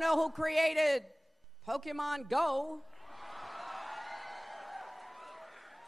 don't know who created Pokemon Go.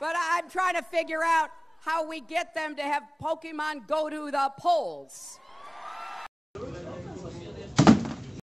But I'm trying to figure out how we get them to have Pokemon go to the polls.